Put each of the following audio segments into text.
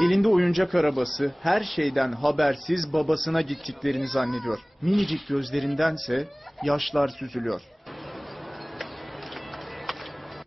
Elinde oyuncak arabası, her şeyden habersiz babasına gittiklerini zannediyor. Minicik gözlerindense yaşlar süzülüyor.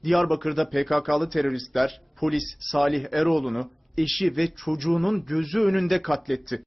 Diyarbakır'da PKK'lı teröristler polis Salih Eroğlu'nu eşi ve çocuğunun gözü önünde katletti.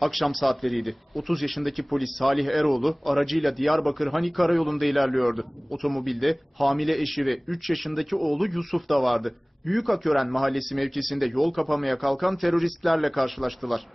Akşam saatleriydi. 30 yaşındaki polis Salih Eroğlu aracıyla Diyarbakır Hani Karayolu'nda ilerliyordu. Otomobilde hamile eşi ve 3 yaşındaki oğlu Yusuf da vardı. Büyük Akören mahallesi mevkisinde yol kapamaya kalkan teröristlerle karşılaştılar.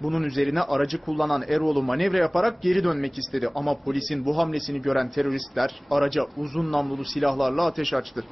Bunun üzerine aracı kullanan Eroğlu manevra yaparak geri dönmek istedi ama polisin bu hamlesini gören teröristler araca uzun namlulu silahlarla ateş açtı.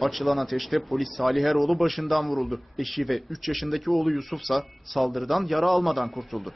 Açılan ateşte polis Salih Eroğlu başından vuruldu. Eşi ve 3 yaşındaki oğlu Yusufsa saldırıdan yara almadan kurtuldu.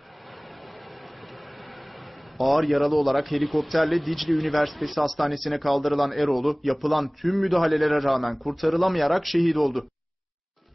Ağır yaralı olarak helikopterle Dicle Üniversitesi Hastanesi'ne kaldırılan Eroğlu yapılan tüm müdahalelere rağmen kurtarılamayarak şehit oldu.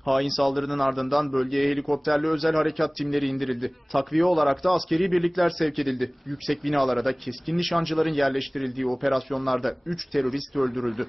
Hain saldırının ardından bölgeye helikopterli özel harekat timleri indirildi. Takviye olarak da askeri birlikler sevk edildi. Yüksek binalara da keskin nişancıların yerleştirildiği operasyonlarda 3 terörist öldürüldü.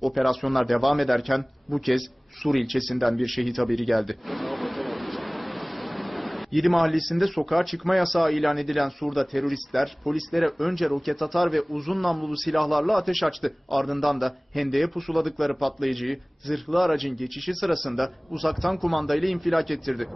Operasyonlar devam ederken bu kez Sur ilçesinden bir şehit haberi geldi. Yedi mahallesinde sokağa çıkma yasağı ilan edilen Sur'da teröristler polislere önce roket atar ve uzun namlulu silahlarla ateş açtı. Ardından da hendeye pusuladıkları patlayıcıyı zırhlı aracın geçişi sırasında uzaktan kumandayla infilak ettirdi.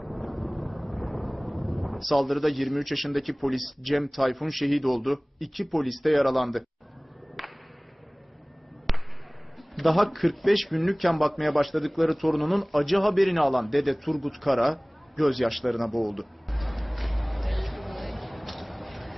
Saldırıda 23 yaşındaki polis Cem Tayfun şehit oldu, iki polis de yaralandı. Daha 45 günlükken bakmaya başladıkları torununun acı haberini alan dede Turgut Kara gözyaşlarına boğuldu.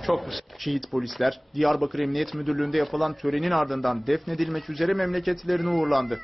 Çok Şehit polisler Diyarbakır Emniyet Müdürlüğü'nde yapılan törenin ardından defnedilmek üzere memleketlerine uğurlandı.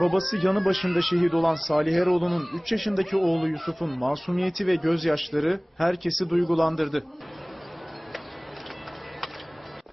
Babası yanı başında şehit olan Salih Eroğlu'nun 3 yaşındaki oğlu Yusuf'un masumiyeti ve gözyaşları herkesi duygulandırdı.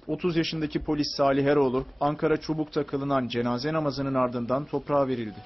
30 yaşındaki polis Salih Eroğlu, Ankara Çubuk'ta kılınan cenaze namazının ardından toprağa verildi.